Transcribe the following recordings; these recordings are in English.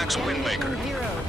Fox Windmaker.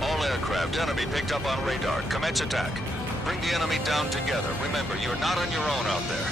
All aircraft enemy picked up on radar. Commence attack. Bring the enemy down together. Remember, you're not on your own out there.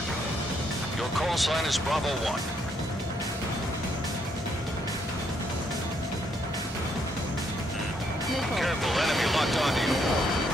Your call sign is Bravo 1. Hmm. Careful, enemy locked onto you.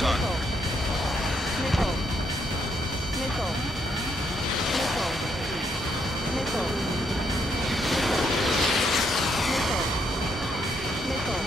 1. Missile. Missile. Missile. Missile. Missile. Missile.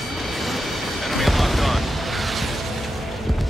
Enemy locked on.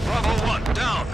Bravo 1, down.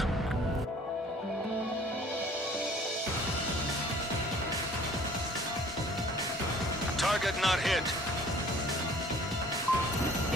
Target not hit.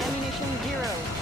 Ammunition zero.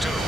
Those.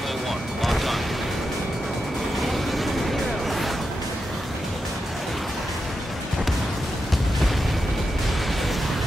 Bravo 1, locked on.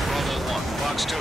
Bravo 1, Fox 2.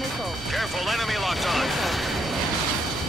Missile. Careful, enemy locked on.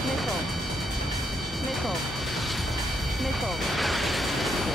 Missile. Missile. Missile. Missile. Missile.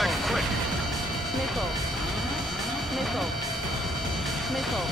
Act quick. Missile. Missile. Missile.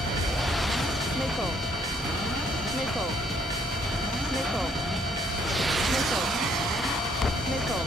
Missile. Missile. Missile. Missile. Missile.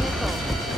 Missile.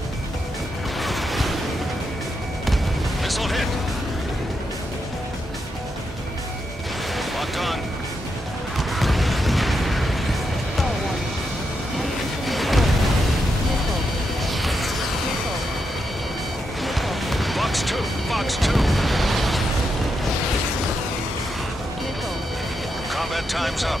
Time's up.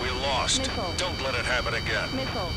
We lost. Missile. Don't let it happen again. Missile.